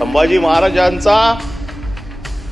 संभाजी महाराजांचा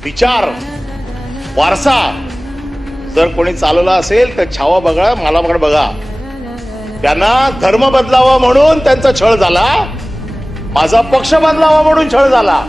विचार वारसा जर कोणी चालवला असेल तर छावा बघा मला बघा. त्यांना धर्म बदलावा म्हणून त्यांचा छळ झाला. माझा पक्ष बदलावा म्हणून छळ झाला.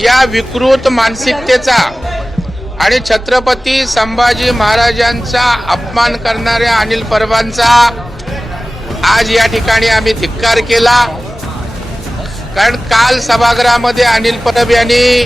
या विकृत मानसिकतेचा आणि छत्रपती संभाजी महाराजांचा अपमान करणाऱ्या अनिल परबांचा आज या ठिकाणी आम्ही धिक्कार केला. कारण काल सभागृहामध्ये अनिल परब यांनी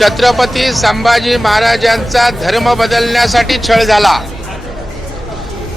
छत्रपती संभाजी महाराजांचा धर्म बदलण्यासाठी छळ झाला.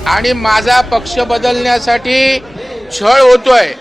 आणि माझा पक्ष बदलण्यासाठी छळ होतोय.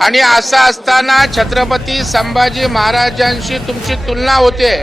आणि असं असताना छत्रपती संभाजी महाराजांशी तुमची तुलना होते.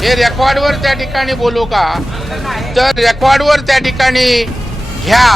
हे रेकॉर्डवर त्या ठिकाणी बोलू का? तर रेकॉर्डवर त्या ठिकाणी घ्या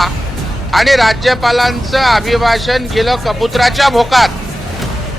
आणि राज्यपालांचं अभिभाषण गेलं कबुतराच्या भोकात.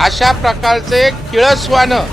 अशा प्रकारचं एक किळसवानं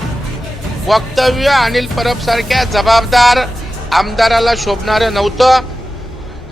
वक्तव्य अनिल परब सारख्या जबाबदार आमदाराला शोभणारं नव्हतं.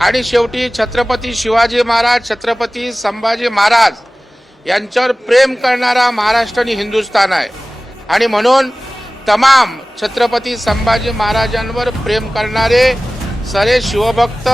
आणि शेवटी छत्रपती शिवाजी महाराज छत्रपती संभाजी महाराज यांच्यावर प्रेम करणारा महाराष्ट्र आणि हिंदुस्थान आहे. आणि म्हणून तमाम छत्रपती संभाजी महाराजांवर प्रेम करणारे सरे शिवभक्त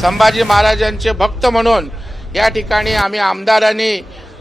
संभाजी महाराजांचे भक्त म्हणून या ठिकाणी आम्ही आमदारांनी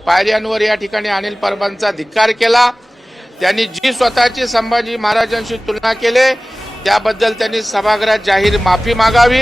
पायऱ्यांवर या ठिकाणी अनिल परबांचा धिक्कार केला. त्यांनी जी स्वतःची संभाजी महाराजांशी तुलना केले त्याबद्दल त्यांनी सभागृहात जाहीर माफी मागावी.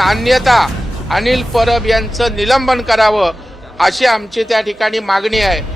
अन्यथा अनिल परब यांचं निलंबन करावं अशी आमची त्या ठिकाणी मागणी आहे.